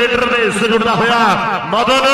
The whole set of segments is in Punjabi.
ਲੀਡਰ ਦੇ ਹਿੱਸੇ ਜੁੜਦਾ ਹੋਇਆ। ਮਦਨ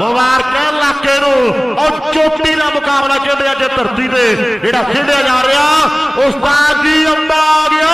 ਮੁਬਾਰਕਾਂ ਇਲਾਕੇ ਨੂੰ। ਔਰ ਚੋਟੀ ਦਾ ਮੁਕਾਬਲਾ ਕਹਿੰਦੇ ਅੱਜ ਧਰਤੀ ਤੇ। ਜਿਹੜਾ ਖੇਡਿਆ ਜਾ ਰਿਹਾ ਉਸਤਾਦ ਜੀ ਅੰਬਾ ਆ ਗਿਆ।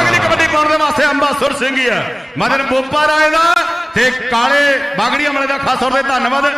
ਅਗਲੀ ਕਬੱਡੀ ਪਾਉਣ ਦੇ ਵਾਸਤੇ ਅੰਬਾ ਸੁਰ ਸਿੰਘ ਹੀ ਹੈ ਮਦਨ ਬੋਪਾ ਰਾਏ ਦਾ ਤੇ ਕਾਲੇ ਬਾਗੜੀ ਅਮਲੇ ਦਾ ਖਾਸ ਤੌਰ ਤੇ ਧੰਨਵਾਦ।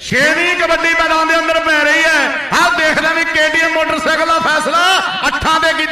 ਛੇਵੀਂ ਕਬੱਡੀ ਮੈਦਾਨ ਦੇ ਅੰਦਰ ਪੈ ਰਹੀ ਹੈ। ਆਹ ਦੇਖਦਾ ਵੀ ਕੇਟੀਐਮ ਮੋਟਰਸਾਈਕਲ ਦਾ ਫੈਸਲਾ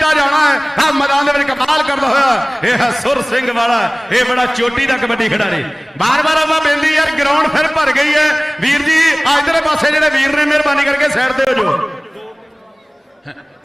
ਅੱਠਾਂ ਜਾਣਾ ਹੈ। ਆਹ ਮੈਦਾਨ ਦੇ ਵਿੱਚ ਕਮਾਲ ਕਰਦਾ ਹੋਇਆ ਇਹ ਹੈ ਸੁਰ ਸਿੰਘ ਵਾਲਾ। ਇਹ ਬੜਾ ਚੋਟੀ ਦਾ ਕਬੱਡੀ ਖਿਡਾਰੀ। ਬਾਰ-ਬਾਰ ਆਪਾਂ ਬੇਨਤੀ ਯਾਰ ਗਰਾਊਂਡ ਫਿਰ ਭਰ ਗਈ ਹੈ। ਵੀਰ ਜੀ ਅੱਜ ਇਧਰਲੇ ਪਾਸੇ ਜਿਹੜੇ ਵੀਰ ਨੇ ਮਿਹਰਬਾਨੀ ਕਰਕੇ ਸਾਈਡ ਤੇ ਹੋ ਜਾਓ।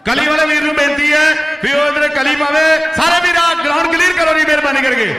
ਕਲੀ ਵਾਲੇ ਵੀਰ ਨੂੰ ਬੇਨਤੀ ਹੈ ਵੀ ਉਹ ਇਧਰ ਕਲੀ ਪਾਵੇ। ਸਾਰੇ ਵੀਰ ਗਰਾਊਂਡ ਕਲੀਅਰ ਕਰੋ ਜੀ, ਮਿਹਰਬਾਨੀ ਕਰਕੇ।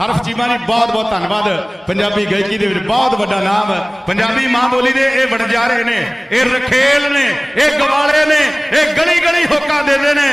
ਹਰਫ ਚੀਮਾ ਜੀ ਬਹੁਤ ਬਹੁਤ ਧੰਨਵਾਦ। ਪੰਜਾਬੀ ਗਾਇਕੀ ਦੇ ਵਿੱਚ ਬਹੁਤ ਵੱਡਾ ਨਾਮ। ਹੈ ਪੰਜਾਬੀ ਮਾਂ ਬੋਲੀ ਦੇ ਇਹ ਵਣਜਾਰੇ ਨੇ, ਇਹ ਰਖੇਲ ਨੇ, ਇਹ ਗਵਾਲੇ ਨੇ, ਇਹ ਗਲੀ ਗਲੀ ਹੋਕਾ ਦਿੰਦੇ ਨੇ।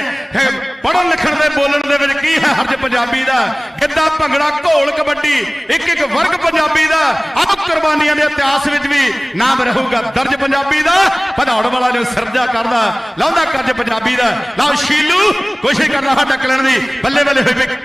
ਪੜਨ ਲਿਖਣ ਦੇ ਬੋਲਣ ਦੇ ਵਿੱਚ ਕੀ ਹੈ ਹਰਜ ਪੰਜਾਬੀ ਦਾ? ਕਿੱਦਾਂ ਭੰਗੜਾ ਘੋਲ ਕਬੱਡੀ ਇੱਕ ਇੱਕ ਵਰਗ ਪੰਜਾਬੀ ਦਾ? ਆਪ ਕੁਰਬਾਨੀਆਂ ਦੇ ਇਤਿਹਾਸ ਵਿੱਚ ਵੀ ਨਾਮ ਰਹੂਗਾ ਦਰਜ ਪੰਜਾਬੀ ਦਾ। ਭਦੌੜ ਵਾਲਾ ਨੇ ਸਿਰਜਾ ਕਰਦਾ, ਲਾਉਂਦਾ ਕਰਜ ਪੰਜਾਬੀ ਦਾ। ਲਓ ਸ਼ੀਲੂ, ਕੋਸ਼ਿਸ਼ ਕਰਦਾ ਸਾਡਾ ਲੈਣ ਦੀ। ਬੱਲੇ ਬੱਲੇ ਹੋਏ ਬਿਗ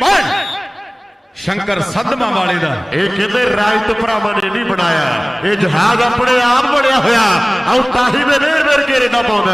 ਸ਼ੰਕਰ ਸਦਮਾ ਵਾਲੇ ਦਾ। ਇਹ ਕਹਿੰਦੇ ਰਾਜਤ ਭਰਾਵਾਂ ਨੇ ਨਹੀਂ ਬਣਾਇਆ। ਇਹ ਜਹਾਜ਼ ਆਪਣੇ ਆਪ ਬਣਿਆ ਹੋਇਆ। ਆਉ ਤਾਹੀ ਦੇ ਵੇਰ ਵੇਰ ਕੇ ਰੇਡਾ ਪਾਉਂਦਾ।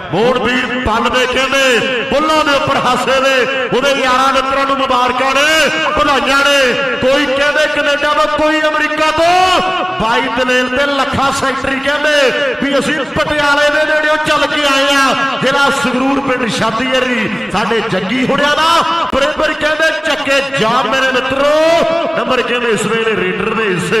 ਮੋੜ ਵੀਰ ਪੱਲ ਦੇ ਕਹਿੰਦੇ ਬੁੱਲਾਂ ਦੇ ਉੱਪਰ ਹਾਸੇ ਦੇ ਉਹਦੇ ਯਾਰਾਂ ਮਿੱਤਰਾਂ ਨੂੰ ਮੁਬਾਰਕਾਂ ਨੇ ਵਧਾਈਆਂ ਨੇ। ਕੋਈ ਕਹਿੰਦੇ ਕੈਨੇਡਾ ਤੋਂ ਕੋਈ ਅਮਰੀਕਾ ਤੋਂ ਬਾਈ ਦਲੇਲ ਤੇ ਲੱਖਾ ਸੈਕਟਰੀ ਕਹਿੰਦੇ ਵੀ ਅਸੀਂ ਪਟਿਆਲੇ ਦੇ ਨੇੜਿਓਂ ਚੱਲ ਕੇ ਆਏ ਆ। ਜਿਹੜਾ ਸੰਗਰੂਰ ਪਿੰਡ ਸ਼ਾਦੀਅਰੀ ਸਾਡੇ ਜੱਗੀ ਹੁਣਿਆ ਦਾ ਬਰੇਬਰ ਕਹਿੰਦੇ, ਚੱਕੇ ਜਾਮ ਮੇਰੇ ਮਿੱਤਰੋ। ਨੰਬਰ ਕਹਿੰਦੇ, ਇਸ ਵੇਲੇ ਰੇਡਰ ਦੇ ਹਿੱਸੇ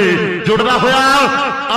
ਜੁੜਦਾ ਹੋਇਆ।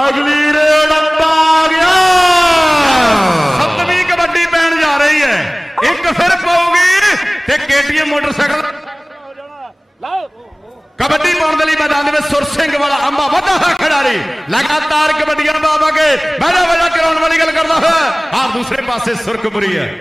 ਅਗਲੀ ਰੇਡ ਅੰਬਾ ਗਿਆ। ਸੱਤਵੀਂ ਕਬੱਡੀ ਪੈਣ ਜਾ ਰਹੀ ਹੈ। ਇੱਕ ਫਿਰ ਪਾਉਗੀ ਤੇ ਕੇਟੀਐਮ ਮੋਟਰਸਾਈਕਲ ਕਬੱਡੀ ਪਾਉਣ ਦੇ ਲਈ ਮੈਦਾਨ ਦੇ ਵਿੱਚ ਸੁਰ ਸਿੰਘ ਵਾਲਾ ਅੰਬਾ, ਵੱਡਾ ਹੈ ਲਗਾਤਾਰ ਕਬੱਡੀਆਂ ਬਾਬਾ ਕੇ ਬੜਾ ਵੱਡਾ ਕਰਾਉਣ ਵਾਲੀ ਗੱਲ ਕਰਦਾ ਹੋਇਆ। ਆਪ ਦੂਸਰੇ ਪਾਸੇ ਸੁਰਖਪੁਰੀ ਹੈ।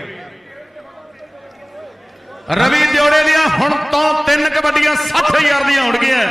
ਰਵੀ ਦਿਓੜੇ ਦੀਆਂ ਹੁਣ ਤੋਂ ਤਿੰਨ ਕਬੱਡੀਆਂ 60000 ਦੀਆਂ ਹੋਣਗੀਆਂ।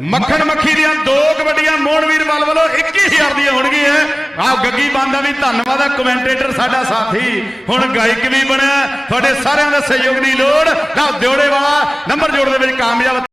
ਮੱਖਣ ਮੱਖੀ ਦੀਆਂ ਦੋ ਕਬੱਡੀਆਂ ਮੋਹਨਵੀਰ ਵੱਲ ਵੱਲੋਂ 21000 ਦੀਆਂ ਹੋਣਗੀਆਂ। ਆਹ ਗੱਗੀ ਬੰਦਾ ਵੀ ਧੰਨਵਾਦ ਹੈ ਕਮੈਂਟੇਟਰ ਸਾਡਾ ਸਾਥੀ। ਹੁਣ ਗਾਇਕ ਵੀ ਬਣਿਆ, ਤੁਹਾਡੇ ਸਾਰਿਆਂ ਦੇ ਸਹਿਯੋਗ ਦੀ ਲੋੜ। ਲਓ ਦਿਓੜੇ ਵਾਲਾ ਨੰਬਰ ਜੋੜ ਦੇ ਵਿੱਚ ਕਾਮਯਾਬ